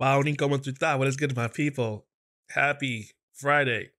Bounty coming through that. What is good, my people? Happy Friday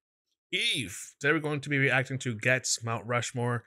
Eve. Today we're going to be reacting to Ghetts Mount Rushmore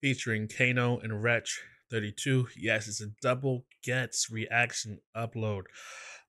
featuring Kano and Wretch 32. Yes, it's a double Ghetts reaction upload.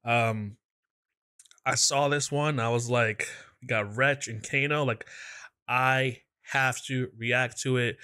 Um, I saw this one. I was like, we got Wretch and Kano. Like, I have to react to it.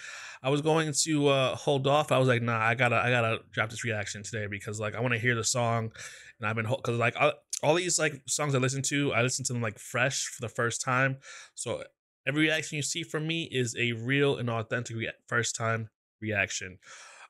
I was going to uh, hold off. I was like, nah, I gotta, I gotta drop this reaction today because like I want to hear the song, and I've been because like I, all these like songs I listen to, I listen to them like fresh for the first time. So every reaction you see from me is a real and authentic first time reaction.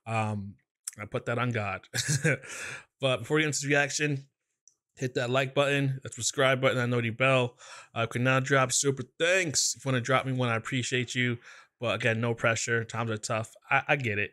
Um, I put that on God. but before we get into this reaction, hit that like button, that subscribe button, that noti bell. I uh, can now drop super thanks. If you want to drop me one, I appreciate you. But again, no pressure. Times are tough. I, I get it.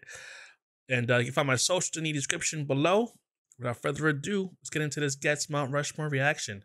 And uh, you can find my social in the description below. Without further ado, let's get into this Ghetts Mount Rushmore reaction.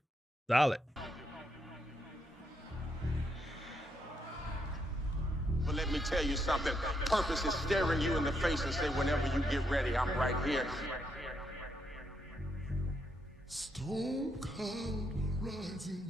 Solid. But let me tell you something. Purpose is staring you in the face and say, whenever you get ready, I'm right here. Stone cold rising.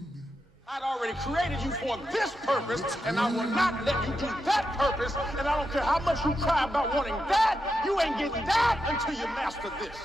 I'd already created you for this purpose, and I will not let you do that purpose. And I don't care how much you cry about wanting that, you ain't getting that until you master this.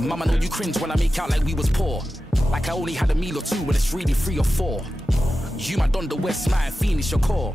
Mama know you cringe when I make out like we was poor. Like I only had a meal or two when it's really three or four. You my Don the West man, finish your core.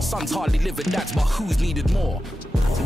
Sons hardly live with that, but who's needed more?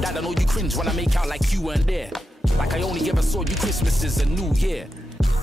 Dad, I know you cringe when I make out like you weren't there. Like I only ever saw you Christmases and New Year.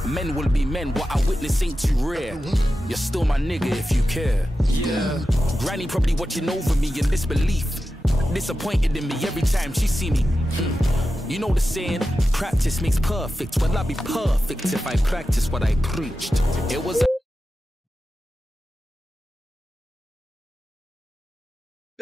Men will be men, what I witness ain't too rare. You're still my nigga if you care. Yeah. Granny probably watching over me in disbelief. Disappointed in me every time she see me. Hmm. You know the saying, practice makes perfect. Well, I'd be perfect if I practice what I preached. It was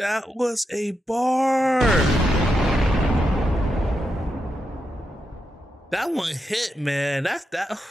That was a bar. That one hit, man. That's that.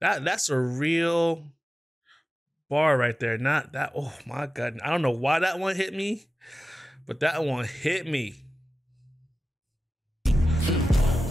That that's a real bar right there. Not that. Oh my god. I don't know why that one hit me, but that one hit me.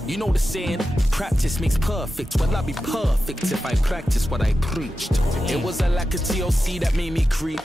You know the saying, practice makes perfect. Well, I'd be perfect if I practice what I preached. It was a lack of TLC that made me creep.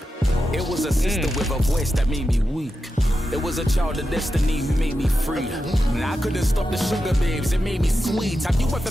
It was a sister mm. with a voice that made me weak. It was a child of destiny who made me free. And I couldn't stop the Sugababes, it made me sweet. Have you ever.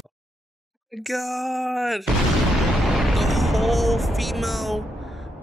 God. The whole female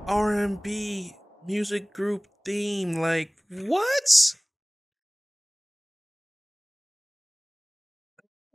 R&B music group theme. Like, what?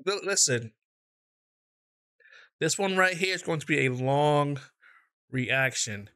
Listen, this one right here is going to be a long reaction.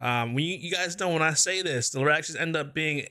Um, when you, you guys know when I say this, the reactions end up being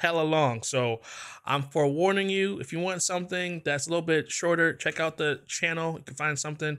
hella long. So I'm forewarning you. If you want something that's a little bit shorter, check out the channel. You can find something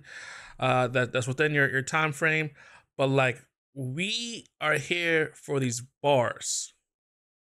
uh, that that's within your your time frame. But like we are here for these bars,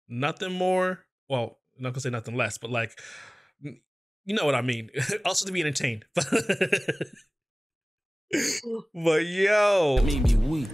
nothing more. Well, I'm not gonna say nothing less, but like you know what I mean. also to be entertained. but yo, it made me weak.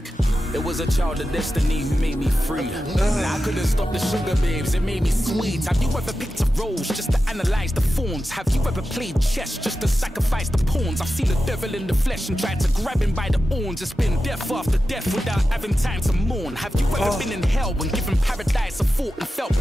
It was a child of destiny who made me free. I couldn't stop the Sugababes, it made me sweet. Have you ever picked a rose just to analyze the thorns? Have you ever played chess just to sacrifice the pawns? I've seen the devil in the flesh and tried to grab him by the horns. It's been death after death without having time to mourn. Have you ever oh. been in hell when given paradise a thought and felt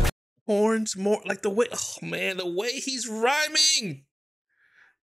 horns more like the way oh man the way he's rhyming.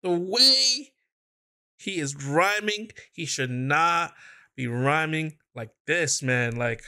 The way he is rhyming he should not be rhyming like this man like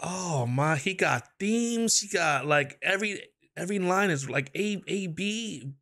oh my he got themes he got like every every line is like a a b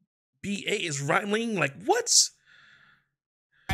b a is rhyming like what? had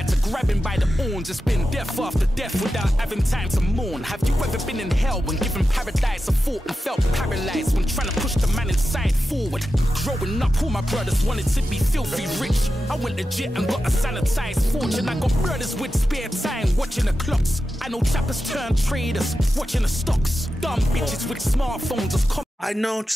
to grab him by the horns. It's been death after death without having time to mourn. Have you ever been in hell when given paradise a thought and felt paralyzed when trying to push the man inside forward? Growing up, all my brothers wanted to be filthy rich. I went legit and got a sanitized fortune. I got brothers with spare time watching the clocks. I know turn traders watching the stocks. Dumb bitches with smartphones. I know.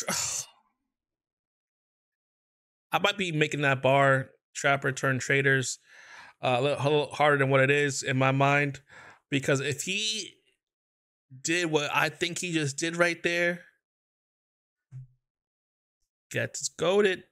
I might be making that bar trapper turn traders uh, a little harder than what it is in my mind. Because if he did what I think he just did right there, Ghetts goaded.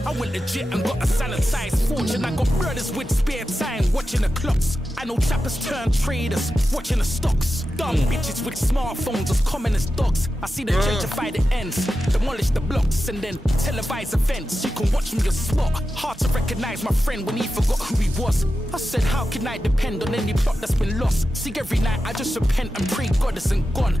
Be rich. I went legit and got a sanitized fortune. I got brothers with spare time watching the clocks. I know chappers turn traders watching the stocks. Dumb mm. bitches with smartphones as common as dogs. I see them gentrify the ends, demolish the blocks, and then televise events. You can watch from your spot. Hard to recognize my friend when he forgot who he was. I said, How can I depend on any plot that's been lost? See, every night I just repent and pray God isn't gone.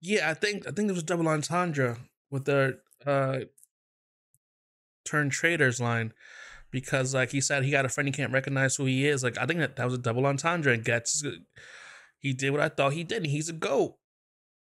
Yeah, I think I think there was double entendre with the uh turn traders line because like he said he got a friend he can't recognize who he is like i think that that was a double entendre and Ghetts he did what i thought he did and he's a goat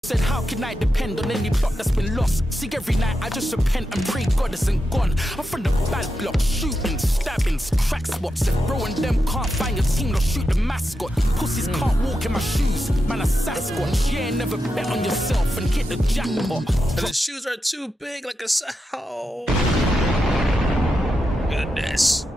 Said, how can I depend on any plot that's been lost? See, every night I just repent and pray God isn't gone. I'm from the bad block, shooting, stabbing, crack spots. If bro and them can't find your team, they'll shoot the mascot. Pussies mm. can't walk in my shoes, man, a Sasquatch. Yeah, never bet on yourself and hit the jackpot. And the shoes are too big, like a. Oh goodness.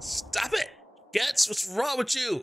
Stop it! Ghetts, what's wrong with you?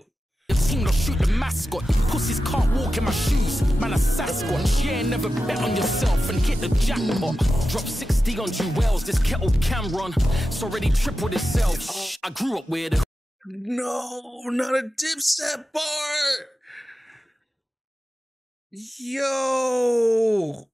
Team to shoot the mascot. Pussies can't walk in my shoes. Man, a Sasquatch. Yeah, never bet on yourself and hit the jackpot. Drop 60 on Jewels. This kettle Cam'ron. It's already tripled itself. I grew up with. No, not a dipset bar. Yo.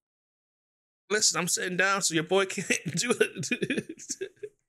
Listen, I'm sitting down so your boy can't do it.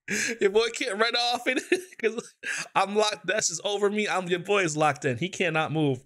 your boy can't run off it because I'm locked. That's just over me. I'm your boy is locked in. He cannot move.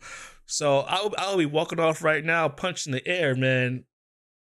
So I'll I'll be walking off right now, punching the air, man.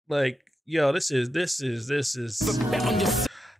Like yo, this is this is this is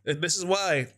this is why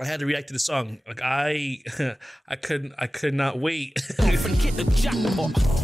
I had to react to the song. Like I, I couldn't, I could not wait.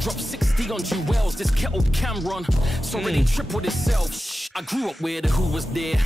Drop 60 on Jewels. This kettle Cam'ron. It's already mm. tripled itself. I grew up where the who was there.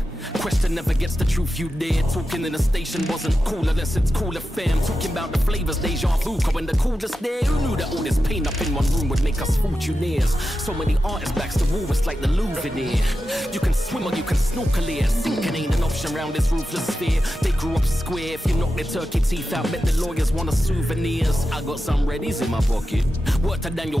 Question never gets the truth you dare. Talking in the station wasn't cool unless it's cooler fam. Talking about the flavors, deja vu. When the coolest there, who knew that all this pain up in one room would make us fortunaires? So many artists backs the wall, it's like the Louvre there. You can swim or you can snorkel here. Sinking ain't an option around this roofless sphere. They grew up square. If you knock their turkey teeth out, bet the lawyers want a souvenirs. I got some readies in my pocket. Worked at Daniel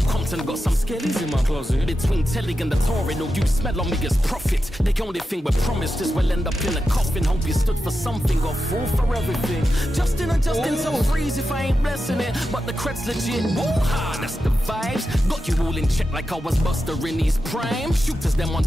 Compton, got some skellies in my closet. Between Telly and the Tory, no you smell on me as profit. The only thing we're promised is we'll end up in a coffin. Hope you stood for something or fool for everything. Justin and Justin so freeze if I ain't blessing it. But the cred's legit. Woo-ha, that's the vibes. Got you all in check like I was Busta in these prime. Shooters them on.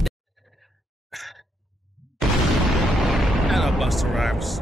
and love Busta Rhymes.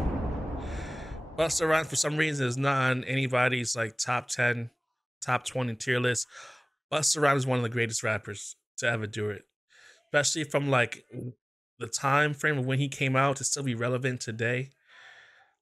Busta Rhymes, for some reason, is not on anybody's like top 10, top 20 tier list. Busta Rhymes is one of the greatest rappers to ever do it especially from like the time frame of when he came out to still be relevant today.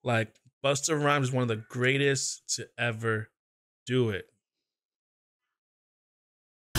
Like Busta Rhymes is one of the greatest to ever do it.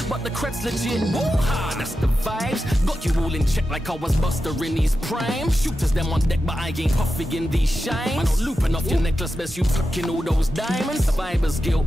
But the cred's legit. Woo-ha, that's the vibes. Got you all in check like I was Busta in these prime. Shooters them on deck, but I ain't puffing in these shines. I don't looping off your necklace, best you tucking all those diamonds. Survivor's guilt.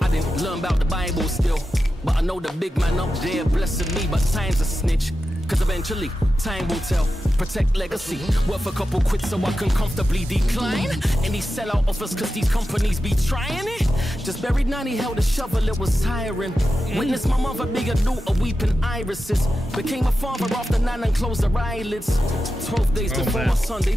I didn't learn about the Bible still. But I know the big man up there blessing me, but time's a snitch. Cause eventually, time will tell. Protect legacy. Worth a couple quid so I can comfortably decline. Any sellout offers cause these companies be trying it. Just buried 90, held a shovel, it was tiring. Witness my mother be a daughter weeping irises. Became a father after nine and closed her eyelids. 12 days oh, before man. my son, they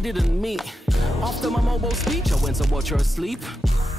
didn't meet. After my mobile speech, I went to watch her asleep.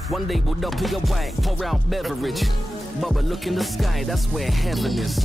One day we'll up your white, pour out beverage. Bubba, look in the sky, that's where heaven is.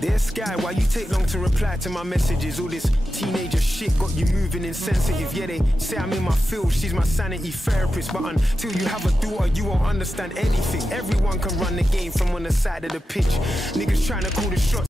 Dear Sky, why you take long to reply to my messages? All this teenager shit got you moving insensitive. Yeah, they say I'm in my field, she's my sanity therapist. But until you have a daughter, you won't understand anything. Everyone can run the game from on the side of the pitch. Niggas trying to call the shots.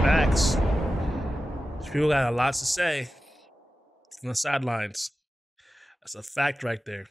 Facts. People got a lot to say from the sidelines. That's a fact right there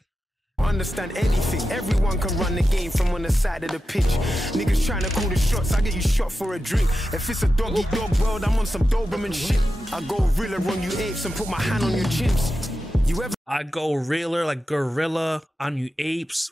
understand anything. Everyone can run the game from on the side of the pitch. Niggas trying to call the shots, I get you shot for a drink. If it's a dog eat dog world, I'm on some Doberman shit. I go realer on you apes and put my hand on your chimps. You ever? I go realer like gorilla on you apes.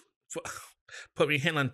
Put me hand on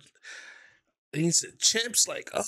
these chimps like oh.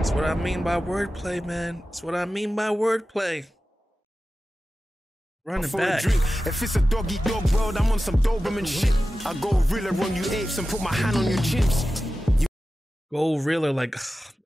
That's what I mean by wordplay, man. That's what I mean by wordplay. Running for back. a drink. If it's a dog eat dog world, I'm on some Doberman shit. I go realer on you apes and put my hand on your chimps. Go realer like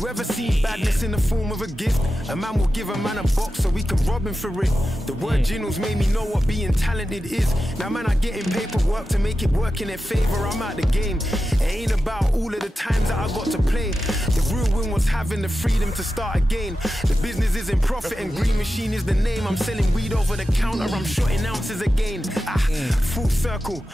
You ever seen badness in the form of a gift? A man will give a man a box so we can rob him for it. The word Jinnles made me know what being talented is. Now, man, I get in paperwork to make it work in their favor. I'm out the game. It ain't about all of the times that I got to play. The real win was having the freedom to start again. The business is in profit and Green Machine is the name. I'm selling weed over the counter. I'm shorting ounces again. Ah, full circle.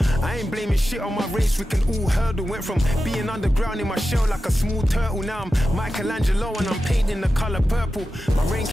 I ain't blaming shit on my race. We can all hurdle. Went from being underground in my shell like a small turtle. Now I'm Michelangelo and I'm painting the color purple. My rain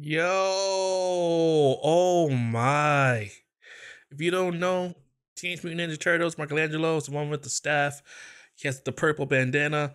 Yo, oh my. If you don't know, Teenage Mutant Ninja Turtles, Michelangelo is the one with the staff. He has the purple bandana.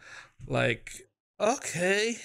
Like, okay.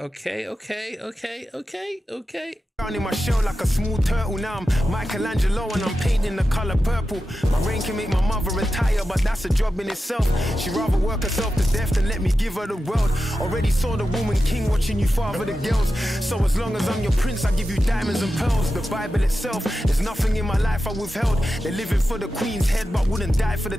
Okay, okay, okay, okay, okay. Down in my shell like a small turtle. Now I'm Michelangelo and I'm painting the color purple. My rain can make my mother retire, but that's a job in itself. She'd rather work herself to death than let me give her the world. Already saw the woman king watching you father the girls. So as long as I'm your prince, I give you diamonds and pearls. The Bible itself, there's nothing in my life I withheld. They're living for the queen's head, but wouldn't die for the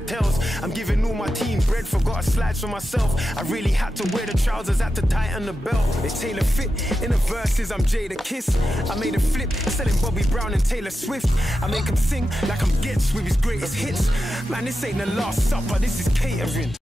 tails. I'm giving all my team bread, forgot a slides for myself. I really had to wear the trousers, had to tighten the belt. They tailor fit in the verses. I'm Jadakiss. I made a flip, selling Bobby Brown and Taylor Swift. I make him sing like I'm Ghetts with his greatest hits. Man, this ain't the last supper, this is catering.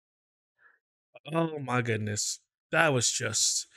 Oh my goodness. That was just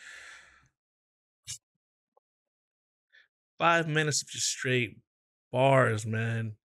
five minutes of just straight bars, man.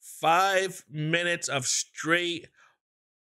Five minutes of straight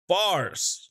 bars.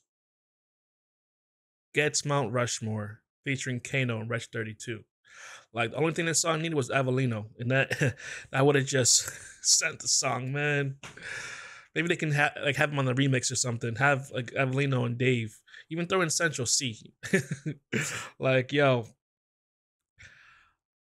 Ghetts Mount Rushmore featuring Kano and Wretch 32. Like the only thing that song needed was Avelino, and that I would have just sent the song, man. Maybe they can have like have him on the remix or something. Have like Avelino and Dave. Even throw in Central Cee. like, yo.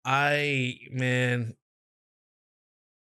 I man.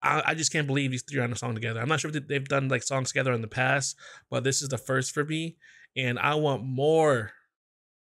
I, I just can't believe these three are on a song together. I'm not sure if they've done like songs together in the past, but this is the first for me. And I want more.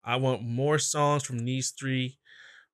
I want more songs from these three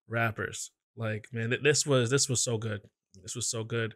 rappers. Like, man, this was this was so good. This was so good.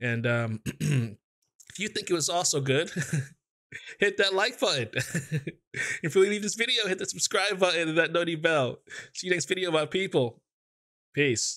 And um if you think it was also good, hit that like button. if you leave this video, hit the subscribe button and that noti bell. See you next video about people. Peace.